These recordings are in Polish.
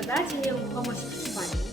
posiadacie nieruchomość w Hiszpanii,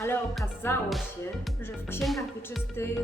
ale okazało się, że w księgach wieczystych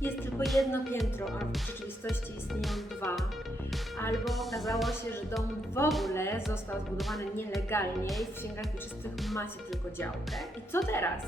jest tylko jedno piętro, a w rzeczywistości istnieją dwa. Albo okazało się, że dom w ogóle został zbudowany nielegalnie i w księgach wieczystych macie tylko działkę. I co teraz?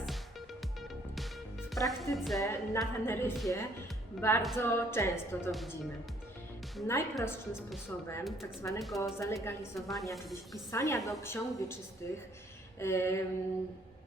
W praktyce na Teneryfie bardzo często to widzimy. Najprostszym sposobem tak zwanego zalegalizowania, czyli wpisania do ksiąg wieczystych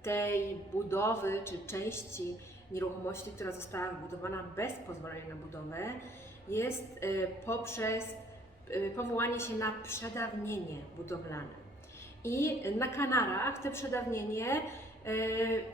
tej budowy czy części nieruchomości, która została wybudowana bez pozwolenia na budowę, jest e, poprzez e, powołanie się na przedawnienie budowlane. I na Kanarach te przedawnienie e,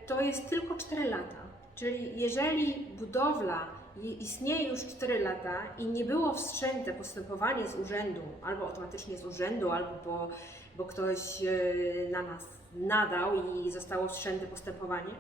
to jest tylko 4 lata. Czyli jeżeli budowla istnieje już 4 lata i nie było wszczęte postępowanie z urzędu, albo automatycznie z urzędu, albo bo, bo ktoś e, na nas nadał i zostało wszczęte postępowanie,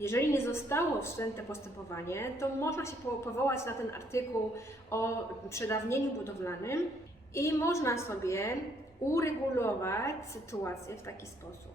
jeżeli nie zostało wszczęte postępowanie, to można się po- powołać na ten artykuł o przedawnieniu budowlanym i można sobie uregulować sytuację w taki sposób.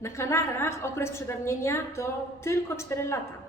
Na Kanarach okres przedawnienia to tylko 4 lata.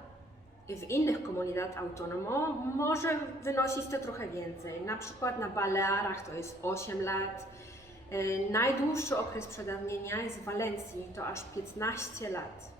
W innych komunitat autonomo może wynosić to trochę więcej. Na przykład na Balearach to jest 8 lat. E, Najdłuższy okres przedawnienia jest w Walencji, to aż 15 lat.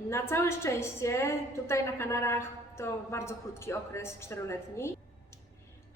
Na całe szczęście tutaj na Kanarach to bardzo krótki okres, czteroletni.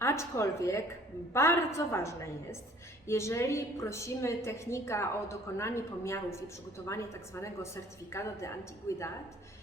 Aczkolwiek bardzo ważne jest, jeżeli prosimy technika o dokonanie pomiarów i przygotowanie tak zwanego certificado de antigüedad, e,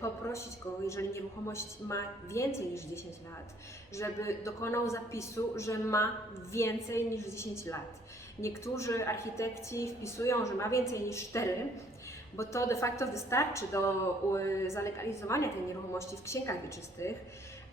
poprosić go, jeżeli nieruchomość ma więcej niż 10 lat, żeby dokonał zapisu, że ma więcej niż 10 lat. Niektórzy architekci wpisują, że ma więcej niż 4, bo to de facto wystarczy do zalegalizowania tej nieruchomości w księgach wieczystych,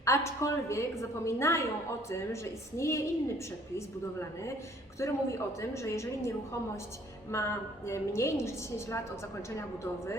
aczkolwiek zapominają o tym, że istnieje inny przepis budowlany, który mówi o tym, że jeżeli nieruchomość ma e, mniej niż 10 lat od zakończenia budowy,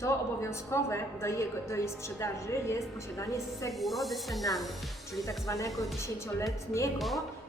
to obowiązkowe do, do jej sprzedaży jest posiadanie seguro de senami, czyli tak zwanego 10-letniego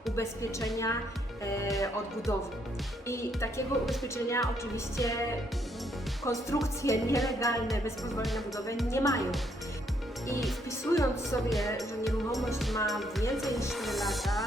ubezpieczenia e, od budowy. I takiego ubezpieczenia oczywiście konstrukcje nielegalne bez pozwolenia na budowę nie mają. I wpisując sobie, że nieruchomość ma więcej niż 4 lata,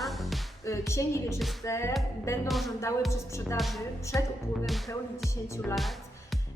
y, księgi wieczyste będą żądały przy sprzedaży przed upływem pełnych 10 lat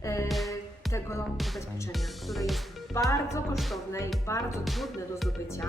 y, tego ubezpieczenia, które jest bardzo kosztowne i bardzo trudne do zdobycia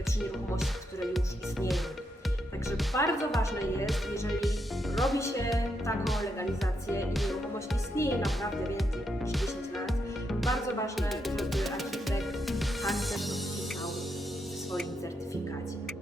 y, przy nieruchomościach, które już istnieją. Także bardzo ważne jest, jeżeli robi się taką legalizację i nieruchomość istnieje naprawdę więcej niż 10 lat, bardzo ważne, сертифікатів.